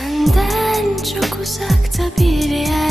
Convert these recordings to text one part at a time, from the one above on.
Senden çok uzakta bir yer.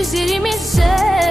üzerimizde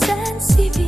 and see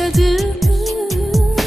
yaşadığımız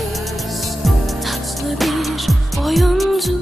tatlı bir oyundu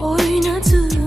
oynadık.